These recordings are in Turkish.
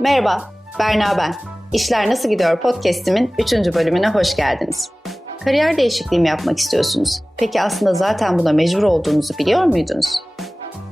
Merhaba, Berna ben. İşler Nasıl Gidiyor podcast'imin 3. bölümüne hoş geldiniz. Kariyer değişikliği mi yapmak istiyorsunuz? Peki aslında zaten buna mecbur olduğunuzu biliyor muydunuz?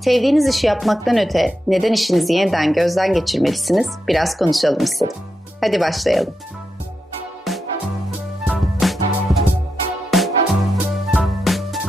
Sevdiğiniz işi yapmaktan öte neden işinizi yeniden gözden geçirmelisiniz? Biraz konuşalım istedim. Hadi başlayalım.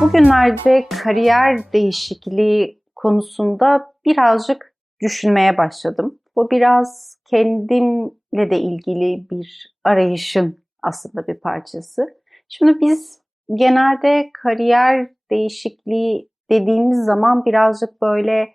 Bugünlerde kariyer değişikliği konusunda birazcık düşünmeye başladım. Bu biraz kendimle de ilgili bir arayışın aslında bir parçası. Şimdi biz genelde kariyer değişikliği dediğimiz zaman birazcık böyle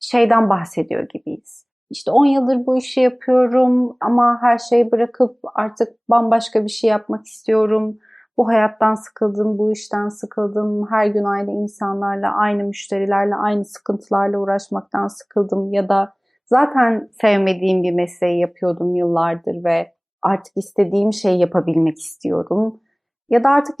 şeyden bahsediyor gibiyiz. İşte 10 yıldır bu işi yapıyorum ama her şeyi bırakıp artık bambaşka bir şey yapmak istiyorum. Bu hayattan sıkıldım, bu işten sıkıldım. Her gün aynı insanlarla, aynı müşterilerle, aynı sıkıntılarla uğraşmaktan sıkıldım ya da zaten sevmediğim bir mesleği yapıyordum yıllardır ve artık istediğim şeyi yapabilmek istiyorum. Ya da artık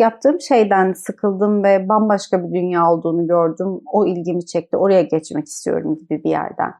yaptığım şeyden sıkıldım ve bambaşka bir dünya olduğunu gördüm. O ilgimi çekti. Oraya geçmek istiyorum gibi bir yerden.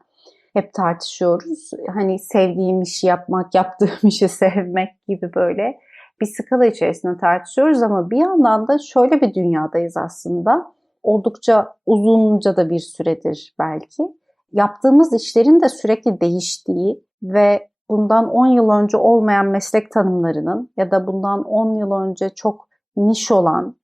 Hep tartışıyoruz. Hani sevdiğim işi yapmak, yaptığım işi sevmek gibi böyle bir skala içerisinde tartışıyoruz ama bir yandan da şöyle bir dünyadayız aslında. Oldukça uzunca da bir süredir belki. Yaptığımız işlerin de sürekli değiştiği ve bundan 10 yıl önce olmayan meslek tanımlarının ya da bundan 10 yıl önce çok niş olan,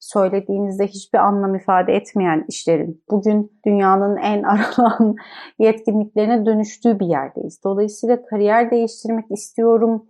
söylediğinizde hiçbir anlam ifade etmeyen işlerin bugün dünyanın en aranan yetkinliklerine dönüştüğü bir yerdeyiz. Dolayısıyla kariyer değiştirmek istiyorum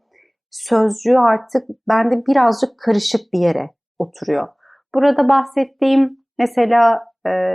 sözcüğü artık bende birazcık karışık bir yere oturuyor. Burada bahsettiğim mesela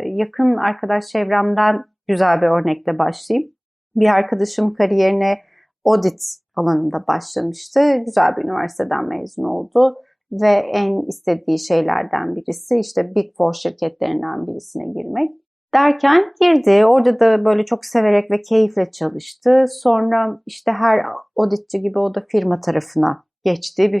yakın arkadaş çevremden güzel bir örnekle başlayayım. Bir arkadaşım kariyerine audit alanında başlamıştı. Güzel bir üniversiteden mezun oldu ve en istediği şeylerden birisi işte Big Four şirketlerinden birisine girmek. Derken girdi. Orada da böyle çok severek ve keyifle çalıştı. Sonra işte her auditçi gibi o da firma tarafına geçti. Bir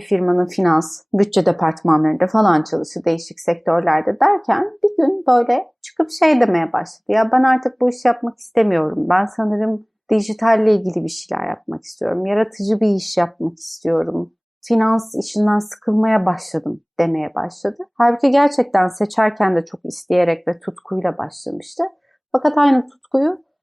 firmanın finans, bütçe departmanlarında falan çalıştı değişik sektörlerde derken bir gün böyle çıkıp şey demeye başladı. Ya ben artık bu işi yapmak istemiyorum. Ben sanırım dijitalle ilgili bir şeyler yapmak istiyorum. Yaratıcı bir iş yapmak istiyorum. Finans işinden sıkılmaya başladım demeye başladı. Halbuki gerçekten seçerken de çok isteyerek ve tutkuyla başlamıştı. Fakat aynı tutkuyu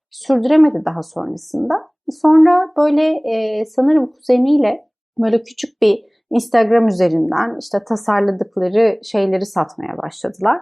sürdüremedi daha sonrasında. Sonra böyle e, sanırım kuzeniyle böyle küçük bir Instagram üzerinden işte tasarladıkları şeyleri satmaya başladılar.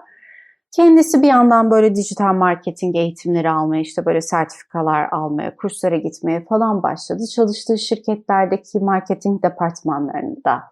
Kendisi bir yandan böyle dijital marketing eğitimleri almaya, işte böyle sertifikalar almaya, kurslara gitmeye falan başladı. Çalıştığı şirketlerdeki marketing departmanlarında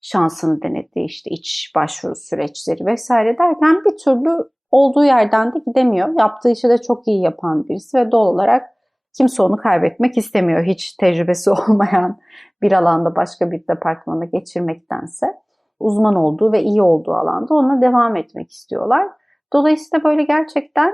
şansını denedi. işte iç başvuru süreçleri vesaire derken bir türlü olduğu yerden de gidemiyor. Yaptığı işi de çok iyi yapan birisi ve doğal olarak kimse onu kaybetmek istemiyor. Hiç tecrübesi olmayan bir alanda başka bir departmana geçirmektense uzman olduğu ve iyi olduğu alanda ona devam etmek istiyorlar. Dolayısıyla böyle gerçekten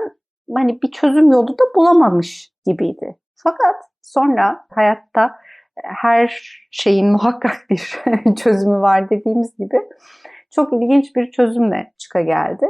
hani bir çözüm yolu da bulamamış gibiydi. Fakat sonra hayatta e, her şeyin muhakkak bir çözümü var dediğimiz gibi çok ilginç bir çözümle çıka geldi.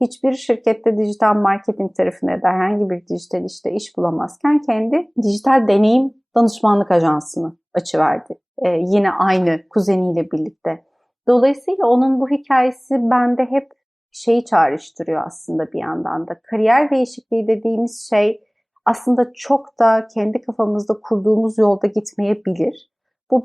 Hiçbir şirkette dijital marketing tarafında da herhangi bir dijital işte iş bulamazken kendi dijital deneyim danışmanlık ajansını açıverdi. Ee, yine aynı kuzeniyle birlikte. Dolayısıyla onun bu hikayesi bende hep şeyi çağrıştırıyor aslında bir yandan da. Kariyer değişikliği dediğimiz şey aslında çok da kendi kafamızda kurduğumuz yolda gitmeyebilir. Bu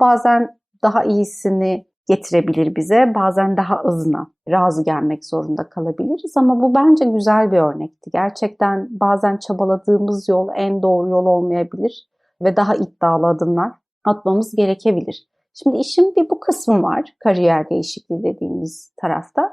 bazen daha iyisini getirebilir bize. Bazen daha azına razı gelmek zorunda kalabiliriz ama bu bence güzel bir örnekti. Gerçekten bazen çabaladığımız yol en doğru yol olmayabilir ve daha iddialı adımlar atmamız gerekebilir. Şimdi işin bir bu kısmı var kariyer değişikliği dediğimiz tarafta.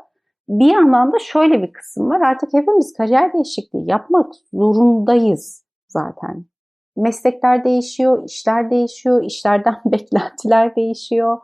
Bir yandan da şöyle bir kısım var. Artık hepimiz kariyer değişikliği yapmak zorundayız zaten. Meslekler değişiyor, işler değişiyor, işlerden beklentiler değişiyor.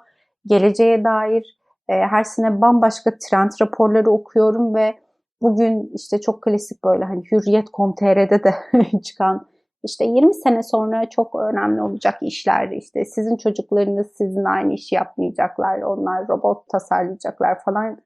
Geleceğe dair e, her sene bambaşka trend raporları okuyorum ve bugün işte çok klasik böyle hani Hürriyet.com.tr'de de çıkan işte 20 sene sonra çok önemli olacak işler işte sizin çocuklarınız sizin aynı işi yapmayacaklar onlar robot tasarlayacaklar falan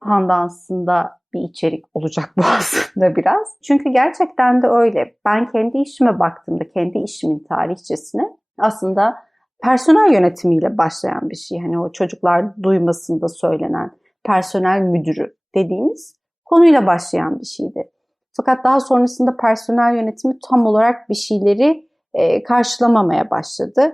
handansında bir içerik olacak bu aslında biraz. Çünkü gerçekten de öyle. Ben kendi işime baktığımda, kendi işimin tarihçesine aslında personel yönetimiyle başlayan bir şey. Hani o çocuklar duymasında söylenen personel müdürü dediğimiz konuyla başlayan bir şeydi. Fakat daha sonrasında personel yönetimi tam olarak bir şeyleri e, karşılamamaya başladı.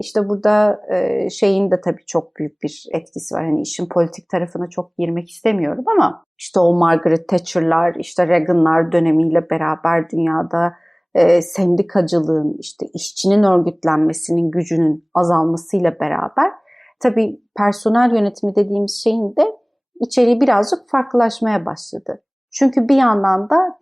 İşte burada e, şeyin de tabii çok büyük bir etkisi var. Hani işin politik tarafına çok girmek istemiyorum ama işte o Margaret Thatcher'lar, işte Reagan'lar dönemiyle beraber dünyada e, sendikacılığın, işte işçinin örgütlenmesinin gücünün azalmasıyla beraber tabii personel yönetimi dediğimiz şeyin de içeriği birazcık farklılaşmaya başladı. Çünkü bir yandan da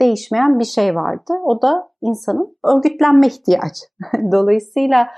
değişmeyen bir şey vardı. O da insanın örgütlenme ihtiyacı. Dolayısıyla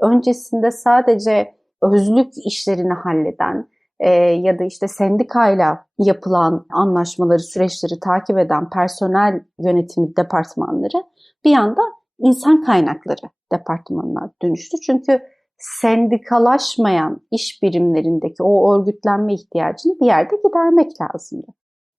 öncesinde sadece özlük işlerini halleden e, ya da işte sendikayla yapılan anlaşmaları, süreçleri takip eden personel yönetimi departmanları bir anda insan kaynakları departmanına dönüştü. Çünkü sendikalaşmayan iş birimlerindeki o örgütlenme ihtiyacını bir yerde gidermek lazımdı.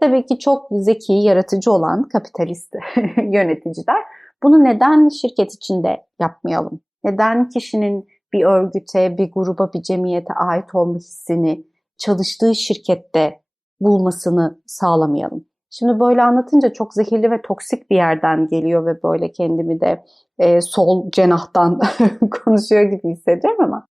Tabii ki çok zeki, yaratıcı olan kapitalist yöneticiler bunu neden şirket içinde yapmayalım? Neden kişinin bir örgüte, bir gruba, bir cemiyete ait olma hissini çalıştığı şirkette bulmasını sağlamayalım? Şimdi böyle anlatınca çok zehirli ve toksik bir yerden geliyor ve böyle kendimi de e, sol cenahtan konuşuyor gibi hissediyorum ama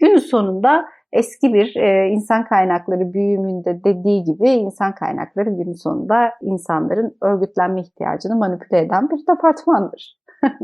günün sonunda eski bir e, insan kaynakları büyümünde dediği gibi insan kaynakları günün sonunda insanların örgütlenme ihtiyacını manipüle eden bir departmandır.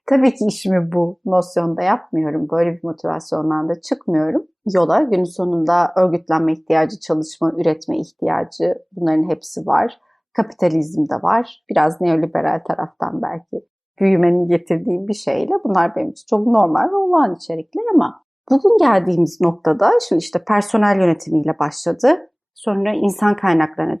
Tabii ki işimi bu nosyonda yapmıyorum. Böyle bir motivasyondan da çıkmıyorum. Yola günün sonunda örgütlenme ihtiyacı, çalışma, üretme ihtiyacı bunların hepsi var. Kapitalizm de var. Biraz neoliberal taraftan belki büyümenin getirdiği bir şeyle bunlar benim için çok normal ve olağan içerikler ama bugün geldiğimiz noktada şimdi işte personel yönetimiyle başladı. Sonra insan kaynaklarına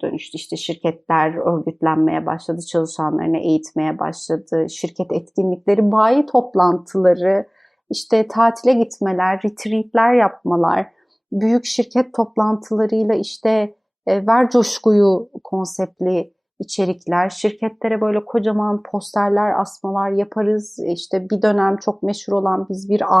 dönüştü. İşte şirketler örgütlenmeye başladı, çalışanlarını eğitmeye başladı. Şirket etkinlikleri, bayi toplantıları, işte tatile gitmeler, retreatler yapmalar, büyük şirket toplantılarıyla işte e, ver coşkuyu konseptli içerikler, şirketlere böyle kocaman posterler, asmalar yaparız. İşte bir dönem çok meşhur olan biz bir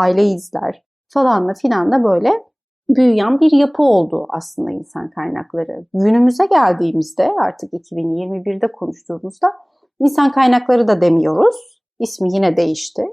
aileyizler falanla filan da böyle büyüyen bir yapı oldu aslında insan kaynakları. Günümüze geldiğimizde artık 2021'de konuştuğumuzda insan kaynakları da demiyoruz. İsmi yine değişti.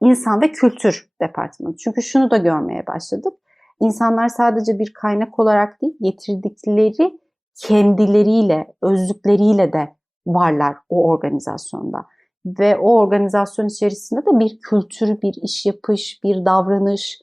İnsan ve Kültür Departmanı. Çünkü şunu da görmeye başladık. İnsanlar sadece bir kaynak olarak değil, getirdikleri kendileriyle, özlükleriyle de varlar o organizasyonda. Ve o organizasyon içerisinde de bir kültür, bir iş yapış, bir davranış,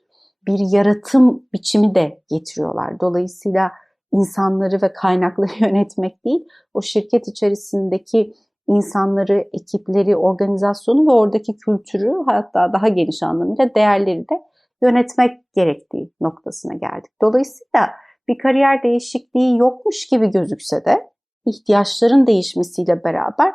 bir yaratım biçimi de getiriyorlar. Dolayısıyla insanları ve kaynakları yönetmek değil, o şirket içerisindeki insanları, ekipleri, organizasyonu ve oradaki kültürü hatta daha geniş anlamıyla değerleri de yönetmek gerektiği noktasına geldik. Dolayısıyla bir kariyer değişikliği yokmuş gibi gözükse de ihtiyaçların değişmesiyle beraber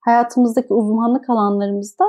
hayatımızdaki uzmanlık alanlarımızda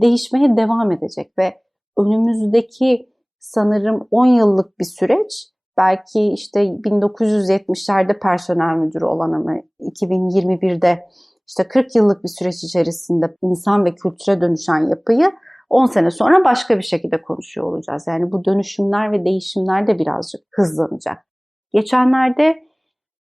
değişmeye devam edecek ve önümüzdeki sanırım 10 yıllık bir süreç. Belki işte 1970'lerde personel müdürü olan ama 2021'de işte 40 yıllık bir süreç içerisinde insan ve kültüre dönüşen yapıyı 10 sene sonra başka bir şekilde konuşuyor olacağız. Yani bu dönüşümler ve değişimler de birazcık hızlanacak. Geçenlerde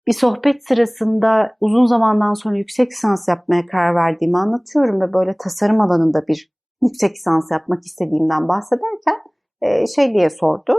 bir sohbet sırasında uzun zamandan sonra yüksek lisans yapmaya karar verdiğimi anlatıyorum ve böyle tasarım alanında bir yüksek lisans yapmak istediğimden bahsederken e, şey diye sordu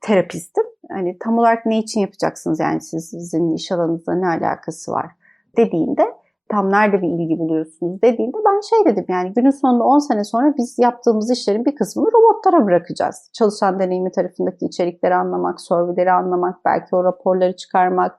terapistim. Hani tam olarak ne için yapacaksınız yani siz, sizin iş alanınızla ne alakası var dediğinde tam nerede bir ilgi buluyorsunuz dediğinde ben şey dedim yani günün sonunda 10 sene sonra biz yaptığımız işlerin bir kısmını robotlara bırakacağız. Çalışan deneyimi tarafındaki içerikleri anlamak, surveyleri anlamak, belki o raporları çıkarmak,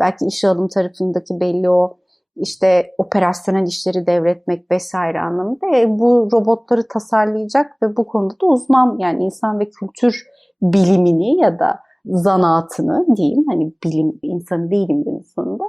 belki iş alım tarafındaki belli o işte operasyonel işleri devretmek vesaire anlamında e, bu robotları tasarlayacak ve bu konuda da uzman yani insan ve kültür bilimini ya da zanaatını diyeyim hani bilim insanı değilim günün sonunda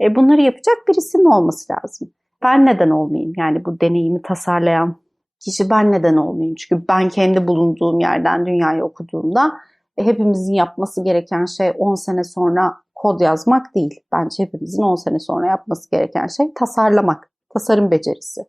e, bunları yapacak birisinin olması lazım. Ben neden olmayayım? Yani bu deneyimi tasarlayan kişi ben neden olmayayım? Çünkü ben kendi bulunduğum yerden dünyayı okuduğumda e, hepimizin yapması gereken şey 10 sene sonra kod yazmak değil. Bence hepimizin 10 sene sonra yapması gereken şey tasarlamak, tasarım becerisi.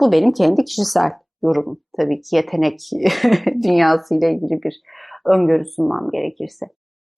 Bu benim kendi kişisel yorumum. Tabii ki yetenek dünyasıyla ilgili bir öngörü sunmam gerekirse.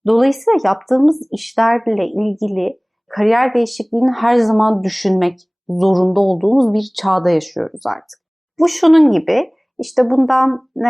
Dolayısıyla yaptığımız işlerle ilgili kariyer değişikliğini her zaman düşünmek zorunda olduğumuz bir çağda yaşıyoruz artık. Bu şunun gibi işte bundan e,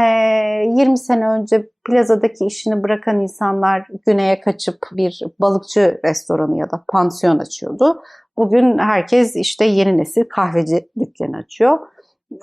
20 sene önce plazadaki işini bırakan insanlar güneye kaçıp bir balıkçı restoranı ya da pansiyon açıyordu. Bugün herkes işte yeni nesil kahveci dükkanı açıyor.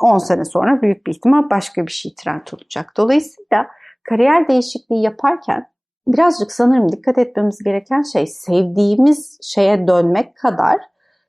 10 sene sonra büyük bir ihtimal başka bir şey trend olacak. Dolayısıyla kariyer değişikliği yaparken birazcık sanırım dikkat etmemiz gereken şey sevdiğimiz şeye dönmek kadar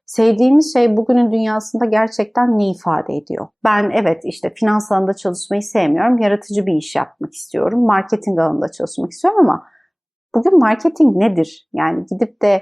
sevdiğimiz şey bugünün dünyasında gerçekten ne ifade ediyor? Ben evet işte finans alanında çalışmayı sevmiyorum. Yaratıcı bir iş yapmak istiyorum. Marketing alanında çalışmak istiyorum ama bugün marketing nedir? Yani gidip de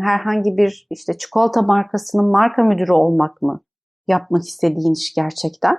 herhangi bir işte çikolata markasının marka müdürü olmak mı yapmak istediğin iş gerçekten?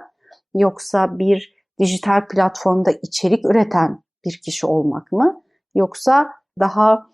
Yoksa bir dijital platformda içerik üreten bir kişi olmak mı? Yoksa daha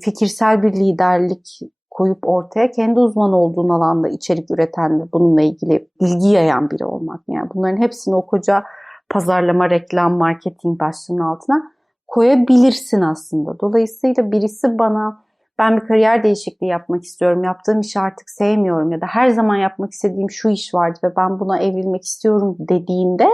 fikirsel bir liderlik koyup ortaya kendi uzman olduğun alanda içerik üreten ve bununla ilgili bilgi yayan biri olmak. Yani bunların hepsini o koca pazarlama, reklam, marketing başlığının altına koyabilirsin aslında. Dolayısıyla birisi bana ben bir kariyer değişikliği yapmak istiyorum, yaptığım işi artık sevmiyorum ya da her zaman yapmak istediğim şu iş vardı ve ben buna evrilmek istiyorum dediğinde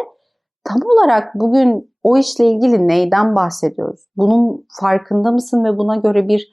tam olarak bugün o işle ilgili neyden bahsediyoruz? Bunun farkında mısın ve buna göre bir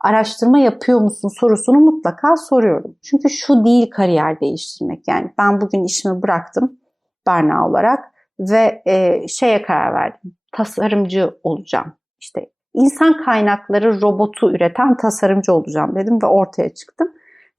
araştırma yapıyor musun sorusunu mutlaka soruyorum. Çünkü şu değil kariyer değiştirmek. Yani ben bugün işimi bıraktım Berna olarak ve e, şeye karar verdim. Tasarımcı olacağım. İşte insan kaynakları robotu üreten tasarımcı olacağım dedim ve ortaya çıktım.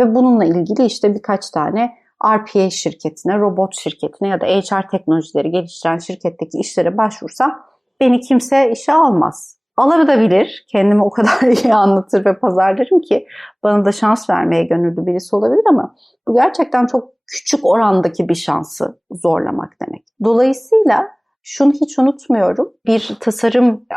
Ve bununla ilgili işte birkaç tane RPA şirketine, robot şirketine ya da HR teknolojileri geliştiren şirketteki işlere başvursam beni kimse işe almaz alabilir. Kendimi o kadar iyi anlatır ve pazarlarım ki bana da şans vermeye gönüllü birisi olabilir ama bu gerçekten çok küçük orandaki bir şansı zorlamak demek. Dolayısıyla şunu hiç unutmuyorum. Bir tasarım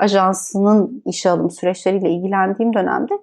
ajansının işe alım süreçleriyle ilgilendiğim dönemde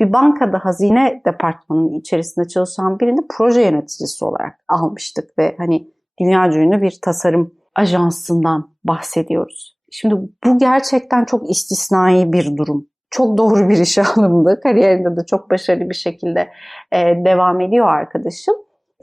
bir bankada hazine departmanının içerisinde çalışan birini proje yöneticisi olarak almıştık ve hani dünya ünlü bir tasarım ajansından bahsediyoruz. Şimdi bu gerçekten çok istisnai bir durum. Çok doğru bir işe alındı. Kariyerinde de çok başarılı bir şekilde e, devam ediyor arkadaşım.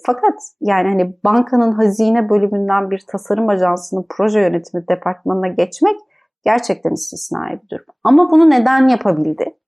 Fakat yani hani bankanın hazine bölümünden bir tasarım ajansının proje yönetimi departmanına geçmek gerçekten istisnai bir durum. Ama bunu neden yapabildi?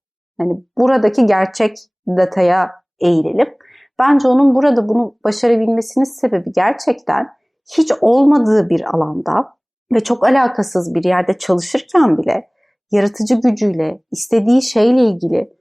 Hani buradaki gerçek detaya eğilelim. Bence onun burada bunu başarabilmesinin sebebi gerçekten hiç olmadığı bir alanda ve çok alakasız bir yerde çalışırken bile yaratıcı gücüyle, istediği şeyle ilgili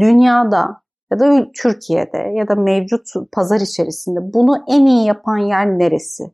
dünyada ya da Türkiye'de ya da mevcut pazar içerisinde bunu en iyi yapan yer neresi?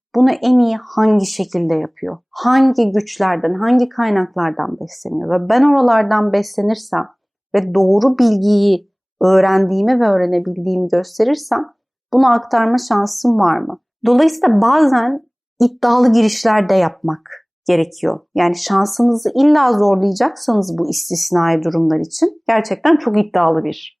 Bunu en iyi hangi şekilde yapıyor? Hangi güçlerden, hangi kaynaklardan besleniyor? Ve ben oralardan beslenirsem ve doğru bilgiyi öğrendiğimi ve öğrenebildiğimi gösterirsem bunu aktarma şansım var mı? Dolayısıyla bazen iddialı girişler de yapmak gerekiyor. Yani şansınızı illa zorlayacaksanız bu istisnai durumlar için gerçekten çok iddialı bir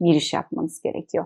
giriş yapmanız gerekiyor.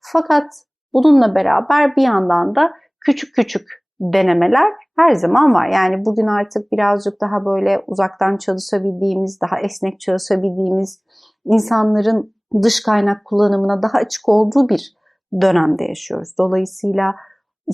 Fakat bununla beraber bir yandan da küçük küçük denemeler her zaman var. Yani bugün artık birazcık daha böyle uzaktan çalışabildiğimiz, daha esnek çalışabildiğimiz, insanların dış kaynak kullanımına daha açık olduğu bir dönemde yaşıyoruz. Dolayısıyla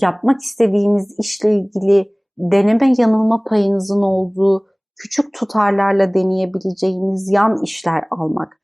yapmak istediğiniz işle ilgili deneme yanılma payınızın olduğu küçük tutarlarla deneyebileceğiniz yan işler almak.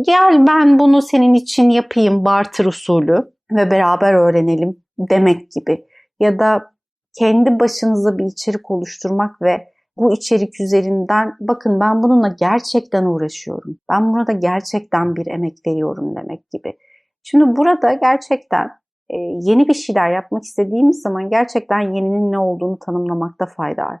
Gel ben bunu senin için yapayım barter usulü ve beraber öğrenelim demek gibi. Ya da kendi başınıza bir içerik oluşturmak ve bu içerik üzerinden bakın ben bununla gerçekten uğraşıyorum. Ben burada gerçekten bir emek veriyorum demek gibi. Şimdi burada gerçekten e, yeni bir şeyler yapmak istediğimiz zaman gerçekten yeninin ne olduğunu tanımlamakta fayda var.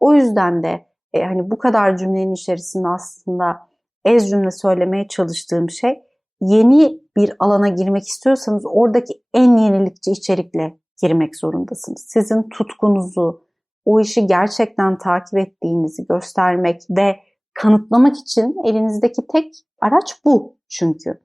O yüzden de e, hani bu kadar cümlenin içerisinde aslında ez cümle söylemeye çalıştığım şey yeni bir alana girmek istiyorsanız oradaki en yenilikçi içerikle girmek zorundasınız. Sizin tutkunuzu, o işi gerçekten takip ettiğinizi göstermek ve kanıtlamak için elinizdeki tek araç bu çünkü.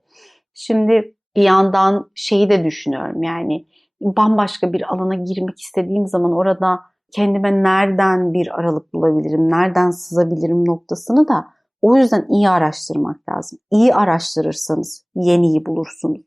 Şimdi bir yandan şeyi de düşünüyorum yani bambaşka bir alana girmek istediğim zaman orada kendime nereden bir aralık bulabilirim, nereden sızabilirim noktasını da o yüzden iyi araştırmak lazım. İyi araştırırsanız yeniyi bulursunuz.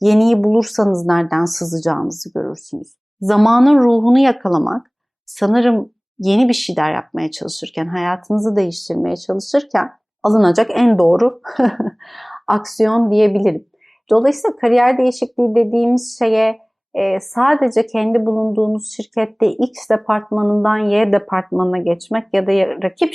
Yeniyi bulursanız nereden sızacağınızı görürsünüz. Zamanın ruhunu yakalamak sanırım yeni bir şeyler yapmaya çalışırken, hayatınızı değiştirmeye çalışırken alınacak en doğru aksiyon diyebilirim. Dolayısıyla kariyer değişikliği dediğimiz şeye e, sadece kendi bulunduğunuz şirkette X departmanından Y departmanına geçmek ya da rakip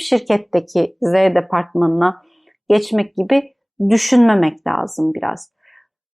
şirketteki Z departmanına geçmek gibi düşünmemek lazım biraz.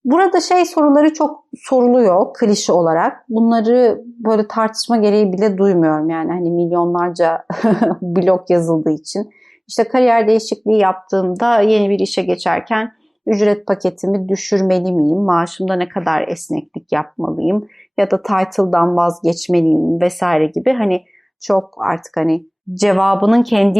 Burada şey soruları çok soruluyor klişe olarak. Bunları böyle tartışma gereği bile duymuyorum yani hani milyonlarca blog yazıldığı için. İşte kariyer değişikliği yaptığımda yeni bir işe geçerken ücret paketimi düşürmeli miyim? Maaşımda ne kadar esneklik yapmalıyım? Ya da title'dan vazgeçmeliyim vesaire gibi hani çok artık hani cevabının kendi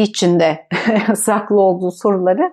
içinde saklı olduğu soruları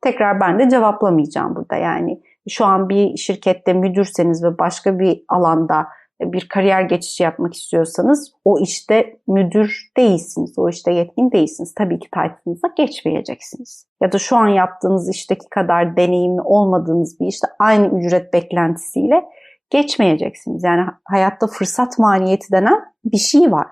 tekrar ben de cevaplamayacağım burada. Yani şu an bir şirkette müdürseniz ve başka bir alanda bir kariyer geçişi yapmak istiyorsanız o işte müdür değilsiniz. O işte yetkin değilsiniz. Tabii ki title'ınıza geçmeyeceksiniz. Ya da şu an yaptığınız işteki kadar deneyimli olmadığınız bir işte aynı ücret beklentisiyle geçmeyeceksiniz. Yani hayatta fırsat maliyeti denen bir şey var.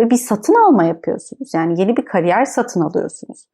Ve bir satın alma yapıyorsunuz. Yani yeni bir kariyer satın alıyorsunuz.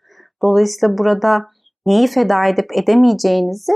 Dolayısıyla burada neyi feda edip edemeyeceğinizi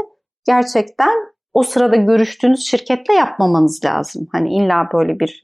gerçekten o sırada görüştüğünüz şirketle yapmamanız lazım. Hani illa böyle bir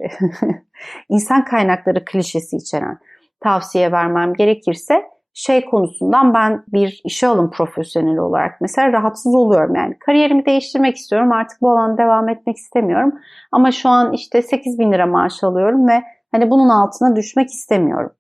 insan kaynakları klişesi içeren tavsiye vermem gerekirse şey konusundan ben bir işe alım profesyoneli olarak mesela rahatsız oluyorum. Yani kariyerimi değiştirmek istiyorum. Artık bu alanda devam etmek istemiyorum. Ama şu an işte 8 bin lira maaş alıyorum ve hani bunun altına düşmek istemiyorum.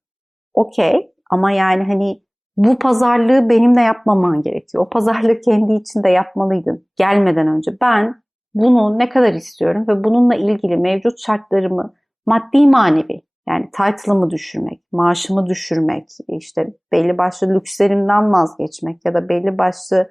Okey ama yani hani bu pazarlığı benim de yapmaman gerekiyor. O pazarlığı kendi içinde yapmalıydın gelmeden önce. Ben bunu ne kadar istiyorum ve bununla ilgili mevcut şartlarımı maddi manevi yani title'ımı düşürmek, maaşımı düşürmek, işte belli başlı lükslerimden vazgeçmek ya da belli başlı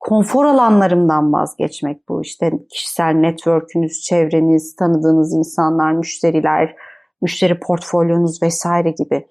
konfor alanlarımdan vazgeçmek bu işte kişisel network'ünüz, çevreniz, tanıdığınız insanlar, müşteriler, müşteri portfolyonuz vesaire gibi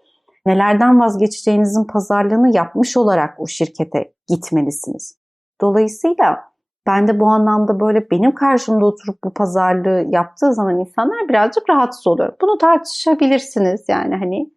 nelerden vazgeçeceğinizin pazarlığını yapmış olarak o şirkete gitmelisiniz. Dolayısıyla ben de bu anlamda böyle benim karşımda oturup bu pazarlığı yaptığı zaman insanlar birazcık rahatsız oluyor. Bunu tartışabilirsiniz yani hani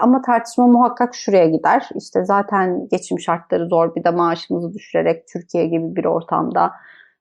ama tartışma muhakkak şuraya gider. İşte zaten geçim şartları zor bir de maaşımızı düşürerek Türkiye gibi bir ortamda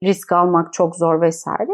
risk almak çok zor vesaire.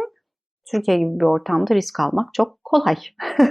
Türkiye gibi bir ortamda risk almak çok kolay.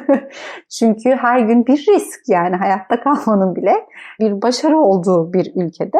Çünkü her gün bir risk yani hayatta kalmanın bile bir başarı olduğu bir ülkede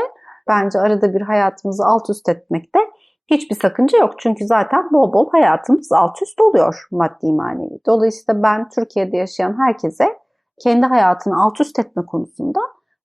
bence arada bir hayatımızı alt üst etmekte hiçbir sakınca yok. Çünkü zaten bol bol hayatımız alt üst oluyor maddi manevi. Dolayısıyla ben Türkiye'de yaşayan herkese kendi hayatını alt üst etme konusunda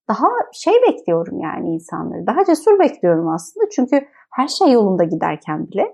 daha şey bekliyorum yani insanları. Daha cesur bekliyorum aslında. Çünkü her şey yolunda giderken bile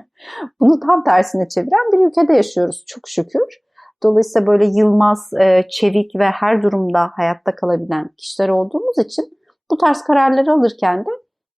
bunu tam tersine çeviren bir ülkede yaşıyoruz çok şükür. Dolayısıyla böyle yılmaz, e, çevik ve her durumda hayatta kalabilen kişiler olduğumuz için bu tarz kararları alırken de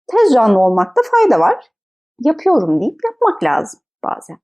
tez canlı olmakta fayda var. Yapıyorum deyip yapmak lazım bazen.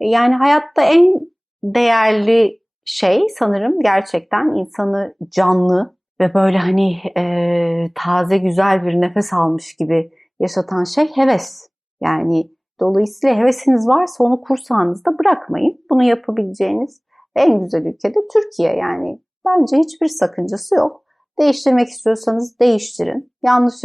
E, yani hayatta en değerli şey sanırım gerçekten insanı canlı ve böyle hani e, taze güzel bir nefes almış gibi yaşatan şey heves. Yani dolayısıyla hevesiniz varsa onu kursağınızda bırakmayın. Bunu yapabileceğiniz en güzel ülke de Türkiye yani. Bence hiçbir sakıncası yok. Değiştirmek istiyorsanız değiştirin. Yanlış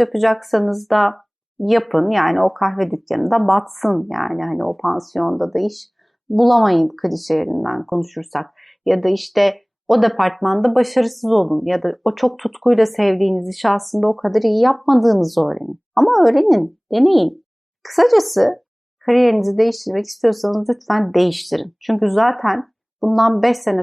yapacaksanız da yapın. Yani o kahve dükkanında batsın. Yani hani o pansiyonda da iş bulamayın klişelerinden konuşursak. Ya da işte o departmanda başarısız olun ya da o çok tutkuyla sevdiğiniz işi aslında o kadar iyi yapmadığınızı öğrenin. Ama öğrenin, deneyin. Kısacası kariyerinizi değiştirmek istiyorsanız lütfen değiştirin. Çünkü zaten bundan 5 sene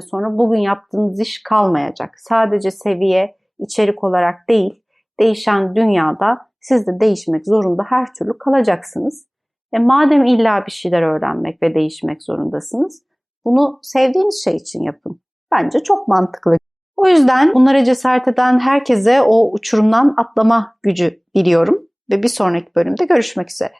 sonra bugün yaptığınız iş kalmayacak. Sadece seviye, içerik olarak değil, değişen dünyada siz de değişmek zorunda her türlü kalacaksınız. E madem illa bir şeyler öğrenmek ve değişmek zorundasınız, bunu sevdiğiniz şey için yapın. Bence çok mantıklı. O yüzden bunlara cesaret eden herkese o uçurumdan atlama gücü diliyorum ve bir sonraki bölümde görüşmek üzere.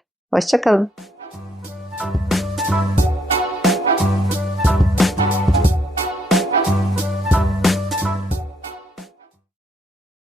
Hoşçakalın.